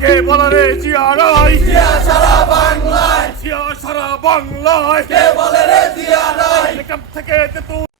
কে বলে রে জিয়া জিয়া সারা বাংলায়। জিয়া সারা বাংলায়। কে বলে রে জিয়া রায়? এখান থেকে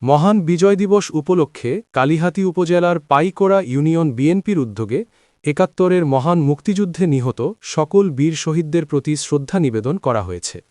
মহান বিজয় দিবস উপলক্ষে কালিহাতী উপজেলার পাইকোড়া ইউনিয়ন বিএনপির উদ্যোগে একাত্তরের মহান মুক্তিযুদ্ধে নিহত সকল বীর শহীদদের প্রতি শ্রদ্ধা নিবেদন করা হয়েছে।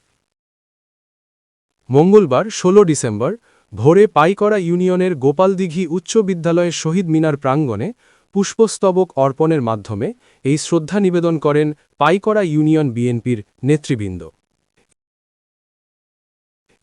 মঙ্গলবার ১৬ ডিসেম্বর ভোরে পাইকড়া ইউনিয়নের গোপালদিঘি উচ্চ বিদ্যালয়ের শহীদ মিনার প্রাঙ্গণে পুষ্পস্তবক অর্পণের মাধ্যমে এই শ্রদ্ধা নিবেদন করেন পাইকড়া ইউনিয়ন বিএনপির নেতৃবৃন্দ।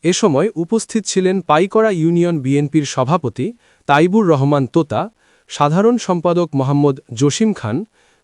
এ সময় উপস্থিত ছিলেন পাইকড়া ইউনিয়ন বিএনপির সভাপতি তাইবুর রহমান তোতা, সাধারণ সম্পাদক মোহাম্মদ জসিম খান,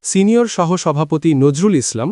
সিনিয়র সহসভাপতি নজরুল ইসলাম,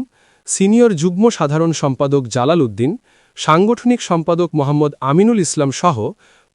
সিনিয়র যুগ্ম সাধারণ সম্পাদক জালাল উদ্দিন, সাংগঠনিক সম্পাদক মোহাম্মদ আমিনুল ইসলাম সহ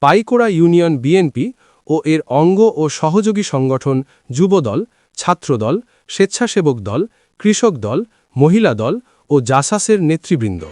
পাইকোড়া ইউনিয়ন বিএনপি ও এর অঙ্গ ও সহযোগী সংগঠন যুবদল, ছাত্রদল, স্বেচ্ছাসেবক দল, কৃষক দল, মহিলা দল ও জাসাসের নেতৃবৃন্দ।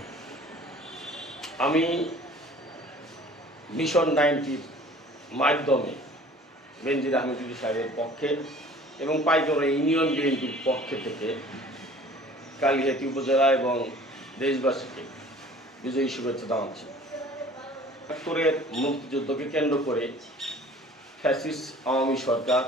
আমি মিশন নাইনটির মাধ্যমে বেনজির আহমেদুল সাহেবের পক্ষে এবং পাইকরা ইউনিয়ন বিএনপির পক্ষে থেকে কালিহাতি উপজেলা এবং দেশবাসীকে বিজয়ী শুভেচ্ছা জানাচ্ছি। মুক্তিযুদ্ধকে কেন্দ্র করে ফ্যাসিস আওয়ামী সরকার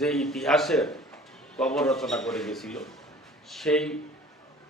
যে ইতিহাসের কবর রচনা করে গেছিল, সেই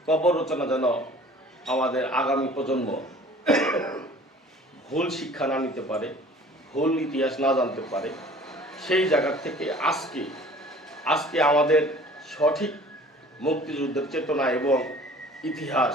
কবর রচনা যেন আমাদের আগামী প্রজন্ম ভুল শিক্ষা না নিতে পারে, ভুল ইতিহাস না জানতে পারে, সেই জায়গা থেকে আজকে আজকে আমাদের সঠিক মুক্তিযুদ্ধের চেতনা এবং ইতিহাস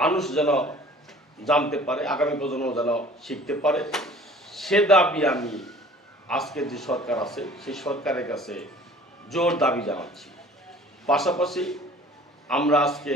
মানুষ যেন জানতে পারে, আগামী প্রজন্ম যেন শিখতে পারে সে দাবি আমি আজকে যে সরকার আছে, সেই সরকারের কাছে জোর দাবি জানাচ্ছি। পাশাপাশি আমরা আজকে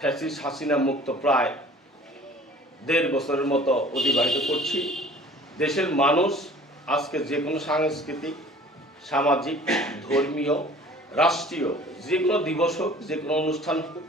ফ্যাসিস হাসিনা মুক্ত প্রায় দেড় বছরের মতো অতিবাহিত করছি। দেশের মানুষ আজকে যে কোনো সাংস্কৃতিক, সামাজিক, ধর্মীয়, রাষ্ট্রীয়, যে কোনো দিবস হোক, যে কোনো অনুষ্ঠান হোক,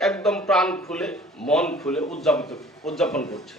একদম প্রাণ খুলে, মন খুলে উদযাপিত, উদযাপন করছে।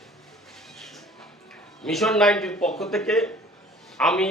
মিশন নাইনটির পক্ষ থেকে আমি,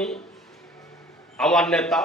আমার নেতা,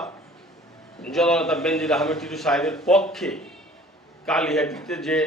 জননেতা বেনজির আহমেদ টিটু সাহেবের পক্ষে কালীহাটিতে যে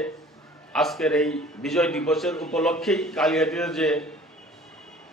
আজকের এই বিজয় দিবসের উপলক্ষেই কালীহাটিতে যে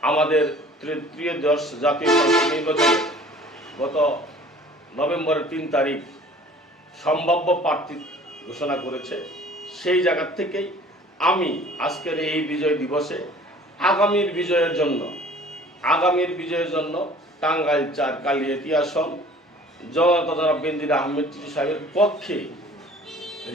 আমাদের তৃতীয় দশ জাতীয় সংসদ নির্বাচনে গত নভেম্বরের তিন তারিখ সম্ভাব্য প্রার্থী ঘোষণা করেছে, সেই জায়গার থেকেই আমি আজকের এই বিজয় দিবসে আগামীর বিজয়ের জন্য, আগামীর বিজয়ের জন্য টাঙ্গাইল চার কালিয়াতি আসন জনতা জনাব বেন্দির আহমেদ সাহেবের পক্ষে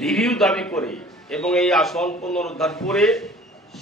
রিভিউ দাবি করে এবং এই আসন পুনরুদ্ধার করে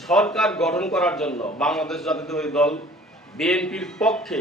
সরকার গঠন করার জন্য বাংলাদেশ জাতীয়তাবাদী দল বিএনপির পক্ষে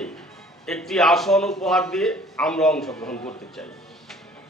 একটি আসন উপহার দিয়ে আমরা অংশগ্রহণ করতে চাই।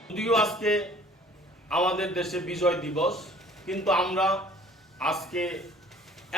যদিও আজকে আমাদের দেশে বিজয় দিবস, কিন্তু আমরা আজকে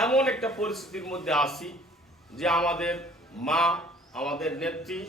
এমন একটা পরিস্থিতির মধ্যে আছি যে আমাদের মা, আমাদের নেত্রী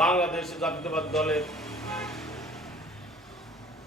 বাংলাদেশ জাতীয়তাবাদী দলের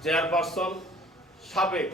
চেয়ারপারসন, সাবেক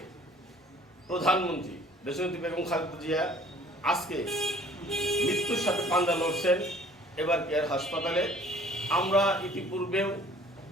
প্রধানমন্ত্রী দেশনেত্রী বেগম খালেদা জিয়া আজকে মৃত্যুর সাথে পাঞ্জা লড়ছেন। এবার কেয়ার হাসপাতালে? আমরা ইতিপূর্বেও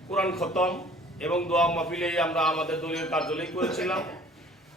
কোরআন খতম এবং দোয়া মাহফিলেই আমরা আমাদের দলীয় কার্যালয় করেছিলাম।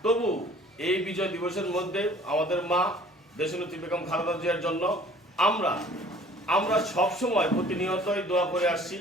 তবু এই বিজয় দিবসের মধ্যে আমাদের মা দেশনেত্রী বেগম খালেদা জিয়ার জন্য আমরা আমরা সবসময় প্রতিনিয়তই দোয়া করে আসছি,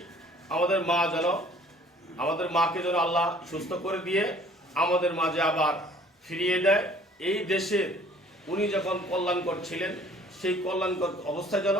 আমাদের মা যেন, আমাদের মাকে যেন আল্লাহ সুস্থ করে দিয়ে আমাদের মাঝে আবার ফিরিয়ে দেয়। এই দেশের উনি যখন কল্যাণকর ছিলেন, সেই কল্যাণকর অবস্থায় যেন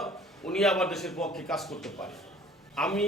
উনি আবার দেশের পক্ষে কাজ করতে পারে। আমি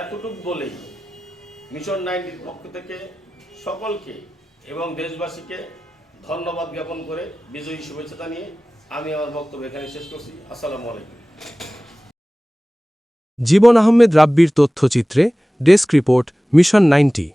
এতটুক বলেই মিশন নাইনটির পক্ষ থেকে সকলকে এবং দেশবাসীকে ধন্যবাদ জ্ঞাপন করে বিজয়ী শুভেচ্ছা জানিয়ে আমি আমার বক্তব্য এখানে শেষ করছি। আসসালামু আলাইকুম। জীবন আহমেদ রাব্বির তথ্যচিত্রে desk report mission ninety.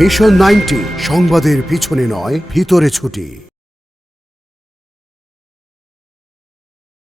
Mission ninety সংবাদের পিছনে নয় ভিতরে ছুটি।